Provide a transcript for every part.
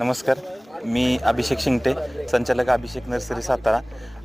नमस्कार मी अभिषेक शिंगटे संचालक अभिषेक नर्सरी सातारा.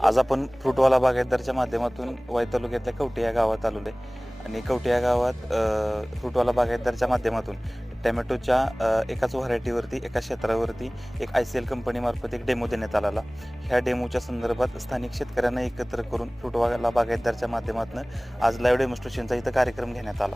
आज आपण फ्रूटवाला बागायतदारच्या माध्यमातून वाई तालुक्यातल्या कवटे या गावात आलेलो आहे. आणि कवटे या गावात फ्रुटवाला फ्रूटवाला बागायतदारच्या माध्यमातून टॅमॅटोच्या एकाच व्हरायटीवरती एका क्षेत्रावरती एक आय सी एल कंपनीमार्फत एक डेमो देण्यात आलेला. ह्या डेमोच्या संदर्भात स्थानिक शेतकऱ्यांना एकत्र करून फ्रूटवाला बागायतदारच्या माध्यमातून आज लाईव्ह डेमॉन्स्ट्रेशनचा इथं कार्यक्रम घेण्यात आला.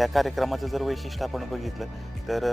ह्या कार्यक्रमाचं जर वैशिष्ट्य आपण बघितलं तर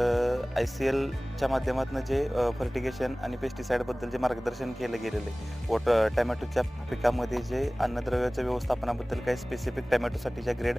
आय सी एलच्या माध्यमातून जे फर्टिगेशन आणि पेस्टिसाईडबद्दल जे मार्गदर्शन केलं गेलेलं आहे वॉटर टॅमॅटोच्या पिकामध्ये जे अन्नद्रव्याच्या व्यवस्थापनाबद्दल काही स्पेसिफिक टॅमॅटोसाठीच्या ग्रेड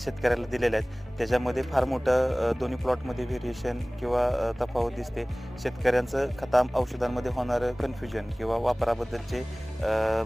शेतकऱ्याला दिलेल्या आहेत त्याच्यामध्ये फार मोठं दोन्ही प्लॉटमध्ये व्हेरिएशन किंवा तफावत दिसते. शेतकऱ्यांचं खता औषधांमध्ये होणारं कन्फ्युजन किंवा वापराबद्दलचे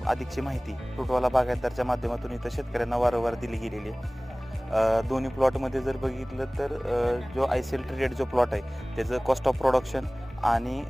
अधिकची माहिती फ्रूटवाला बागायतदारच्या माध्यमातून इथं शेतकऱ्यांना वारंवार दिली गेलेली आहे. दोन्ही प्लॉटमध्ये जर बघितलं तर जो आय सी एल ट्रेडेड जो प्लॉट आहे त्याचं कॉस्ट ऑफ प्रोडक्शन आणि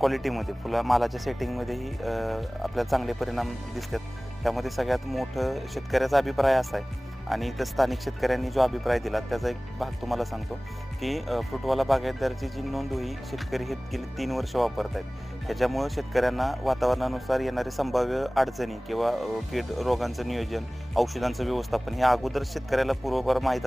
क्वालिटीमध्ये फुला मालाच्या सेटिंगमध्येही आपल्याला चांगले परिणाम दिसतात. त्यामध्ये सगळ्यात मोठं शेतकऱ्याचा अभिप्राय असा आहे. आणि इथं स्थानिक शेतकऱ्यांनी जो अभिप्राय दिला त्याचा एक भाग तुम्हाला सांगतो की फ्रुटवाला फ्रूटवाला बागायतदारची जी नोंद ही शेतकरी हे गेली तीन वर्ष वापरत आहेत त्याच्यामुळं शेतकऱ्यांना वातावरणानुसार येणारे संभाव्य अडचणी किंवा कीड रोगांचं नियोजन औषधांचं व्यवस्थापन हे अगोदर शेतकऱ्याला पूर्वपर माहीत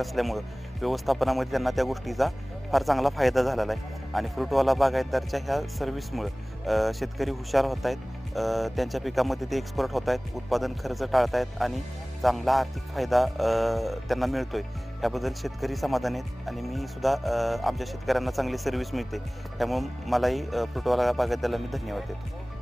असल्यामुळं व्यवस्थापनामध्ये त्यांना त्या गोष्टीचा फार चांगला फायदा झालेला आहे. आणि फ्रूटवाला बागायतदारच्या ह्या सर्व्हिसमुळं शेतकरी हुशार होत आहेत त्यांच्या पिकामध्ये ते एक्सपर्ट होत आहेत उत्पादन खर्च टाळतायत आणि चांगला आर्थिक फायदा त्यांना त्यांना मिळतोय. याबद्दल शेतकरी समाधान आहेत आणि मी सुद्धा आमच्या शेतकऱ्यांना चांगली सर्व्हिस मिळते. त्यामुळे मलाही अ, फ्रूटवाला बागायतदारला मी धन्यवाद देतो.